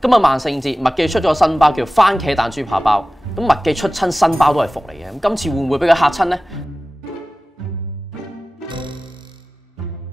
今日萬聖節，麥記出咗個新包叫番茄蛋豬扒包。咁麥記出親新包都係福嚟嘅，咁今次會唔會俾佢嚇親呢？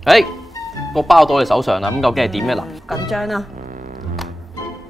誒、個包到你手上啦，咁究竟係點嘅嗱？緊張啦，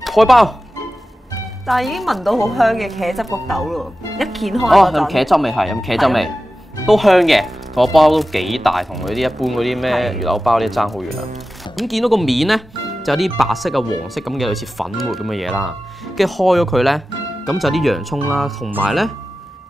開包，但係已經聞到好香嘅茄汁焗豆咯，一掀開哦，有茄汁味係，有茄汁味，都香嘅，同個包都幾大，同佢啲一般嗰啲咩係魚柳包啲爭好遠啦。咁見到個面咧，就有啲白色啊、黃色咁嘅類似粉末咁嘅嘢啦，跟住開咗佢咧，咁就有啲洋葱啦，同埋咧。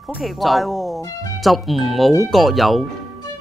好奇怪喎，就唔好覺有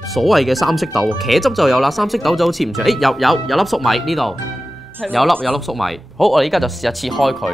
所謂嘅三色豆，茄汁就有啦，三色豆就好似唔似，誒有有有粒粟米呢度，有粒有粒粟米。好，我哋依家就試下切開佢。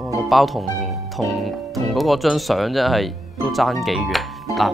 哇，個包同同同嗰個張相真係都爭幾遠。嗱，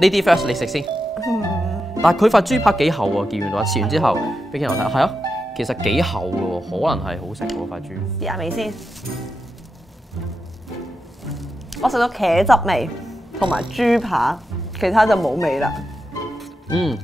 呢啲 first 你食先。但係佢塊豬扒幾厚喎，見完話切完之後俾鏡頭睇，係啊，其實幾厚嘅喎，可能係好食嘅喎塊豬。試下味先。我食到茄汁味同埋豬扒，其他就冇味啦。嗯，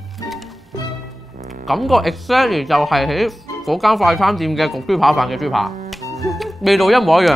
感覺 exactly 就係喺嗰間快餐店嘅焗豬扒飯嘅豬扒，味道一模一樣。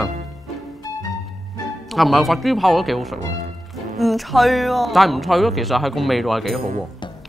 啊，唔係塊豬扒我覺得幾好食喎，唔脆喎，但係唔脆咯，其實係個味道係幾好喎，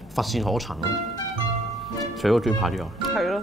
乏善可陳咯。除咗個豬扒之外，係咯。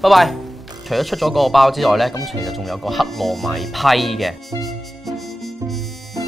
拜拜。除咗出咗嗰個包之外咧，咁其實仲有個黑糯米批嘅，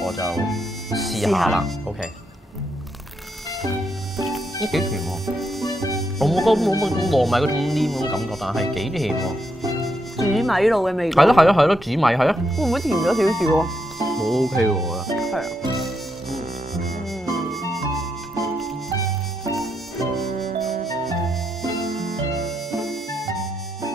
我就試下啦。OK。都幾甜喎，我冇覺得冇乜種糯米嗰種黏嗰種感覺，但係幾甜喎。紫米露嘅味道，係咯係咯係咯，紫米係啊，會唔會甜咗少少啊？好 OK 喎，我覺得。係啊。